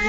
は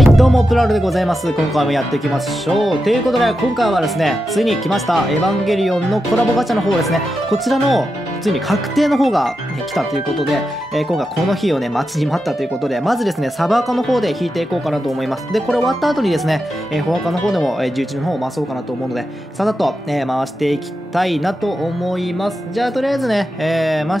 いどうもプラルでございます。今回もやっていきましょう。ということで今回はですねついに来ましたエヴァンゲリオンのコラボガチャの方ですね。こちらのついに確定の方が、ね、来たということで、えー、今回この日をね待ちに待ったということでまずですねサバーカの方で引いていこうかなと思います。でこれ終わった後にですね、えー、フォアカの方でも、えー、11の方を回そうかなと思うのでさっと、えー、回していきたいなと思います。じゃあとりあえずね、えー、回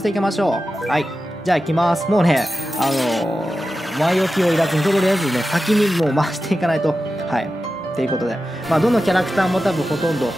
していきましょう。はい。じゃあ行きます。もうねあのー前置きをいらずにとりあえずね先にもう回していかないと。はい。ということで。まあどのキャラクターも多分ほとんど、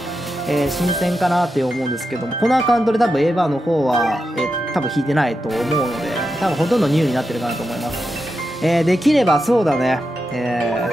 えー、新鮮かなって思うんですけどもこのアカウントで多分エヴァの方は、えー、多分引いてないと思うので多分ほとんどニューになってるかなと思います。えー、できればそうだね。え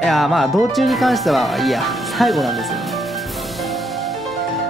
ー、いやまあ道中に関してはいいや 最後なんですよ。ね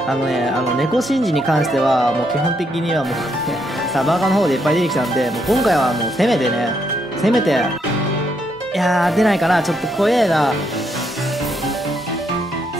あのね、あの猫神事に関しては、もう基本的にはもう、サバーカの方でいっぱい出てきたんで、もう今回はもうせめてね、せめていや出ないかなちょっと怖えな。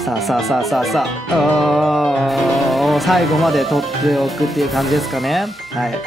さあさあさあさあさあ。最後まで取っておくっていう感じですかね。はい。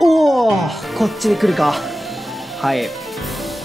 おおこっちで来るか。はい。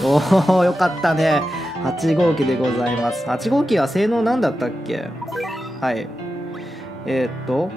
おおよかったね。8号機でございます。8号機は性能何だったっけ？はい。えー、っと。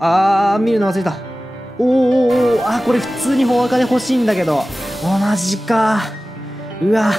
あー見るの忘れた。おーおーあこれ普通に法赤で欲しいんだけど。おマジか。うわ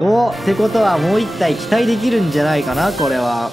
おってことはもう1体期待できるんじゃないかなこれは。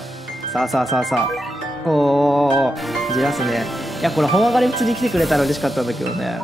さあさあさあさあ。おおじらすね。いやこれ本上がり普通に来てくれたら嬉しかったんだけどね。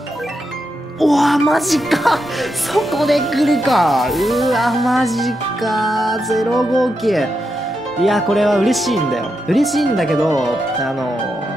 おわマジか。そこで来るか。うわマジか。0号機。いやこれは嬉しいんだよ。嬉しいんだけどあのー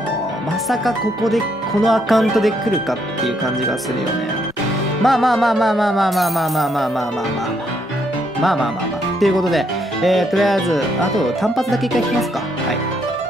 まさかここでこのアカウントで来るかっていう感じがするよね。まあまあまあまあまあまあまあまあまあまあまあまあまあまあまあまあまあまあまあ。ということで、えー、とりあえずあと単発だけ一回引きますか。はい。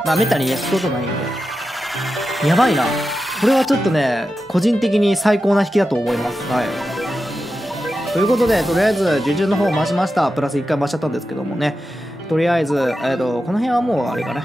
まあめったに引くことないんで。やばいな。これはちょっとね個人的に最高な引きだと思います。はい。ということで、とりあえず、受注の方を回しました。プラス1回回しちゃったんですけどもね。とりあえず、えっ、ー、と、この辺はもう、あれかね。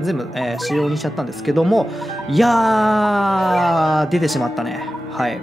全部、えー、仕様にしちゃったんですけども。いやー出てしまったね。はい。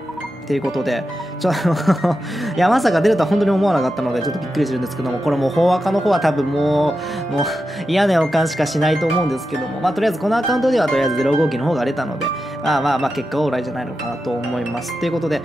ということで、ちょ、あのいや、まさか出るとは本当に思わなかったので、ちょっとびっくりするんですけども、これもう、法赤の方は多分もう、もう、嫌な予感しかしないと思うんですけども、まあ、とりあえずこのアカウントでは、とりあえず0号機の方が出たので、まあまあまあ、結果オーライじゃないのかなと思います。ということで、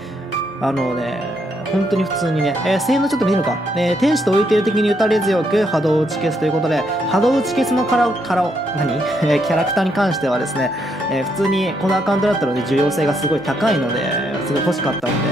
あのね、本当に普通にね、えー、性能ちょっと見るのか、えー、天使と浮いてる敵に打たれ強く波動打ち消すということで波動打ち消すのからから何？キャラクターに関してはですね、えー、普通にこのアカウントだったので重要性がすごい高いのですごい欲しかったので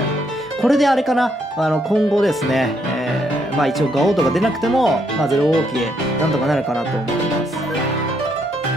これであれかなあの今後ですね、えー、まあ一応ガオートが出なくても、まあ、ゼロ号機なんとかなるかなと思いま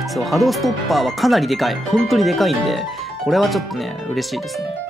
すそう波動ストッパーはかなりでかい本当にでかいんでこれはちょっとね嬉しいですね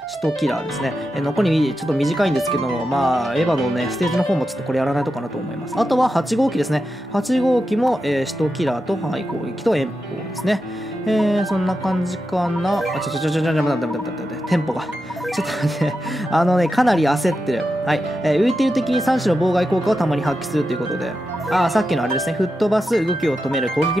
使徒キラーですね。え残りちょっと短いんですけども、まあ、エヴァのね、ステージの方もちょっとこれやらないとかなと思います。あとは8号機ですね。8号機も、えー、使徒キラーと範囲攻撃と遠方ですね。えー、そんな感じかな。あ、ちょちょちょちょちょ、待って待って待って、テンポが。ちょっと待って、あのね、かなり焦ってる。はい。えー、浮いてる敵に3種の妨害効果をたまに発揮するということで、あ、さっきのあれですね、吹っ飛ばす、動きを止める、攻撃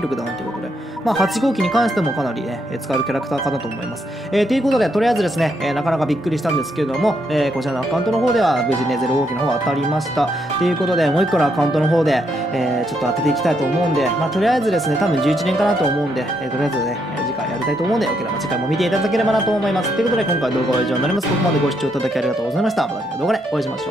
力ダウンということで、まあ、8号機に関してもかなりね、使えるキャラクターかなと思います。えー、ということで、とりあえずですね、えー、なかなかびっくりしたんですけれども、えー、こちらのアカウントの方では、無事ね、0号機の方当たりました。ということで、もう1個のアカウントの方で、え、ちょっと当てていきたいと思うんで、まあ、とりあえずですね、多分11年かなと思うんで、え、とりあえずね、次回やりたいと思うんで、よければ次回も見ていただければなと思います。ということで、今回動画は以上になります。ここまでご視聴いただきありがとうございました。また次回動画でお会いしましょ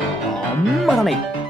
う。またね